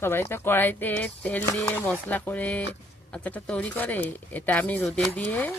সবাই তো কড়াইতে তেল দিয়ে মশলা করে আচারটা তৈরি করে, এটা আমি রোদে দিয়ে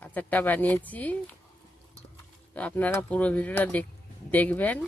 আচারটা বানিয়েছি। তো আপনারা পুরো ভিডিওটা দেখ- দেখবেন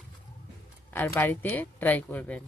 আর বাড়িতে ট্রাই করবেন।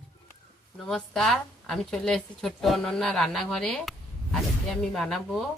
নমস্কার, আমি চলে এসেছি ছোট্ট অনন্যা রান্নাঘরে। আজকে আমি বানাবো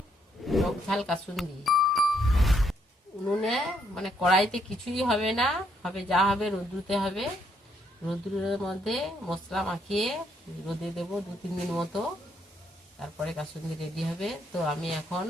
টক ঝাল কাসুন্দি। উনুনে মানে কড়াইতে কিছুই হবে না, হবে যা হবে রোদ্রুতে হবে। রোদ্রের মধ্যে মশলা মাখিয়ে রোদে দেবো দু, তিন দিন মতো। তারপরে কাসুন্দি রেডি হবে। তো আমি এখন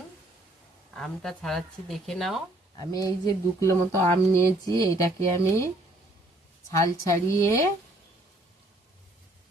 আমটা ছাড়াচ্ছি, দেখে নাও। আমি এই যে দু কিলো মতো আম নিয়েছি, এটাকে আমি ছাল ছাড়িয়ে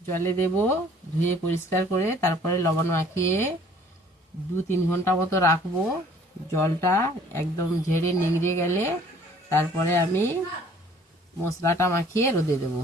জলে দেব, ধুয়ে পরিষ্কার করে, তারপরে লবণ মাখিয়ে দু, তিন ঘণ্টা মতো রাখব। জলটা একদম ঝেড়ে নিংড়ে গেলে তারপরে আমি মশলাটা মাখিয়ে রোদে দেব।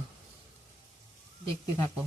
দেখতে থাকো।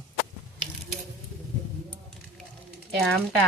আমটা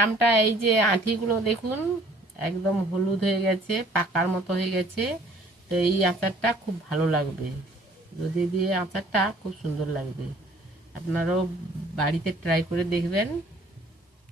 আমটা এই যে আঁঠিগুলো দেখুন একদম হলুদ হয়ে গেছে পাকার মতো হয়ে গেছে। তো এই আচারটা খুব ভালো লাগবে। রোদে দিয়ে আচারটা খুব সুন্দর লাগবে। আপনারাও বাড়িতে ট্রাই করে দেখবেন।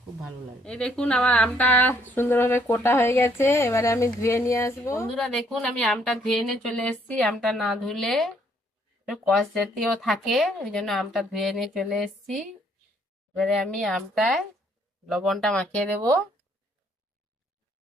খুব ভালো লাগবে। এই দেখুন আমার আমটা সুন্দরভাবে কোটা হয়ে গেছে। এবারে আমি ধুয়ে নিয়ে আসব। বন্ধুরা দেখুন আমি আমটা ধুয়ে নিয়ে চলে এসেছি। আমটা না ধুলে কষ জাতীয় থাকে, ওই জন্য আমটা ধুয়ে নিয়ে চলে এসেছি। এবারে আমি আমটায় লবণটা মাখিয়ে দেব।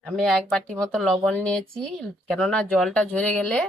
আমি এক বাটি মতো লবণ নিয়েছি, কেননা জলটা ঝরে গেলে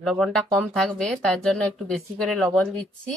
লবণটা কম থাকবে, তার জন্য একটু বেশি করে লবণ দিচ্ছি।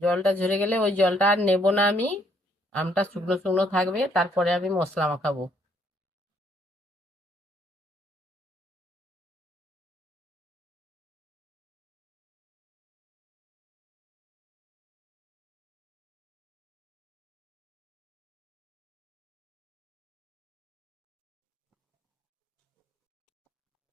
জলটা ঝরে গেলে ওই জলটা আর নেব না আমি, আমটা শুকনো শুকনো থাকবে, তারপরে আমি মশলা মাখাবো।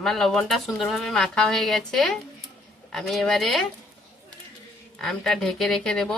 আমার লবণটা সুন্দরভাবে মাখা হয়ে গেছে। আমি এবারে আমটা ঢেকে রেখে দেব।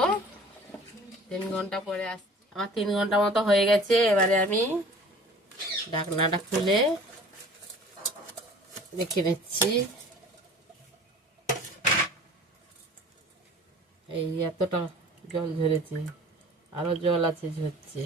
তিন ঘণ্টা পরে আস আমার তিন ঘণ্টা মতো হয়ে গেছে। এবারে আমি ঢাকনাটা খুলে দেখে নিচ্ছি। এই এতটা জল ঝরেছে, আরও জল আছে ঝরছে।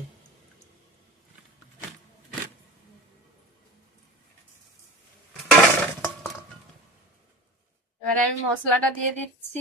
এবারে আমি মশলাটা দিয়ে দিচ্ছি।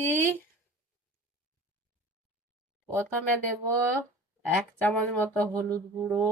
প্রথমে দেব এক চামচ মতো হলুদ গুঁড়ো।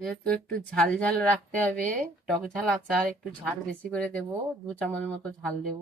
যেহেতু একটু ঝাল ঝাল রাখতে হবে, টক ঝাল আচার একটু ঝাল বেশি করে দেব, দু চামচ মতো ঝাল দেব।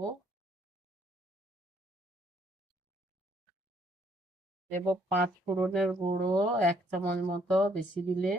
দেব পাঁচ ফোড়নের গুঁড়ো, এক চামচ মতো বেশি দিলে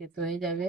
তেতো হয়ে যাবে।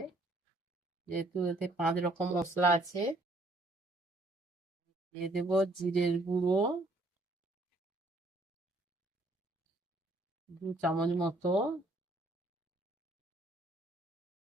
যেহেতু এতে পাঁচ রকম মশলা আছে। দিয়ে দেব জিরের গুঁড়ো। দু চামচ মতো।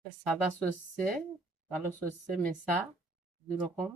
সাদা সর্ষে, কালো সর্ষে মেশা দু রকম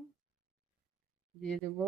দিয়ে দেব।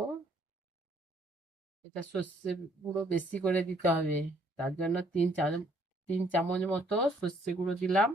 এটা সর্ষে গুঁড়ো বেশি করে দিতে হবে, তার জন্য তিন চামচ তিন চামচ মতো সর্ষে গুঁড়ো দিলাম।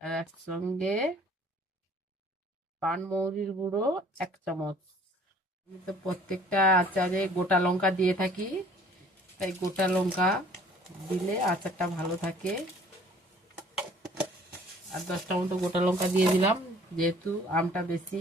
আর একসঙ্গে পানমৌরির গুঁড়ো, এক চামচ। আমি তো প্রত্যেকটা আচারে গোটা লঙ্কা দিয়ে থাকি। তাই গোটা লঙ্কা দিলে আচারটা ভালো থাকে। আর দশটা মতো গোটা লঙ্কা দিয়ে দিলাম, যেহেতু আমটা বেশি।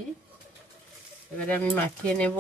এবারে আমি মাখিয়ে নেব।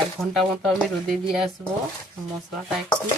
এক ঘণ্টা মতো আমি রোদে দিয়ে আসব। মশলাটা একটু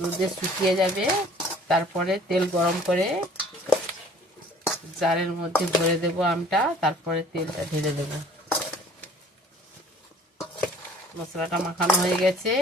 রোদে শুকিয়ে যাবে। তারপরে তেল গরম করে জারের মধ্যে ভরে দেব আমটা। তারপরে তেলটা ঢেলে দেব। মশলাটা মাখানো হয়ে গেছে।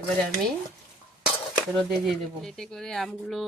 এবারে আমি রোদে দিয়ে দেবো। এতে করে আমগুলো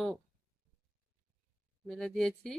মেলে দিয়েছি।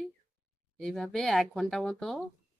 এইভাবে এক ঘণ্টা মতো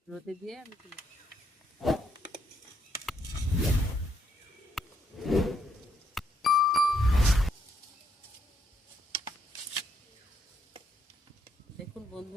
রোদে দিয়ে আমি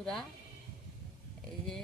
বন্ধুরা এই যে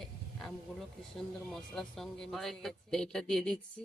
আমগুলো কি সুন্দর মশলার সঙ্গে এটা দিয়ে দিচ্ছি।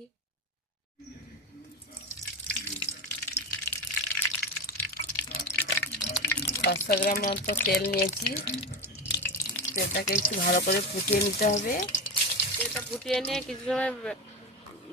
পাঁচশো গ্রাম মতো তেল নিয়েছি। তেলটাকে একটু ভালো করে ফুটিয়ে নিতে হবে। তেলটা ফুটিয়ে নিয়ে কিছু সময়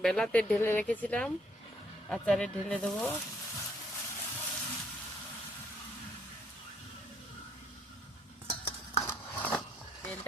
বেলাতে ঢেলে রেখেছিলাম। আচারে ঢেলে দেবো।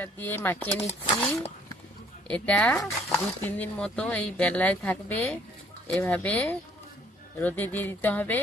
তেলটা দিয়ে মাখিয়ে নিচ্ছি। এটা দু, তিন দিন মতো এই বেলায় থাকবে। এভাবে রোদে দিয়ে দিতে হবে।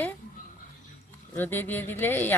রোদে দিয়ে দিলে এই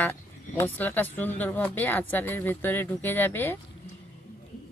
মশলাটা সুন্দরভাবে আচারের ভেতরে ঢুকে যাবে।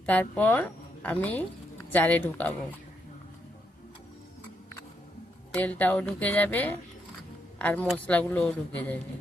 তারপর আমি জারে ঢুকাবো। তেলটাও ঢুকে যাবে আর মশলাগুলোও ঢুকে যাবে।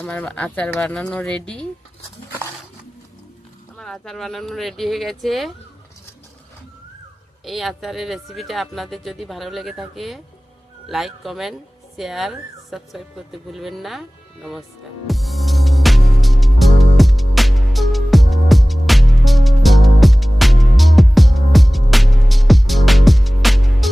আমার আচার বানানো রেডি আচার বানানো রেডি হয়ে গেছে। এই আচারের রেসিপিটা আপনাদের যদি ভালো লেগে থাকে লাইক কমেন্ট শেয়ার সাবস্ক্রাইব করতে ভুলবেন না। নমস্কার।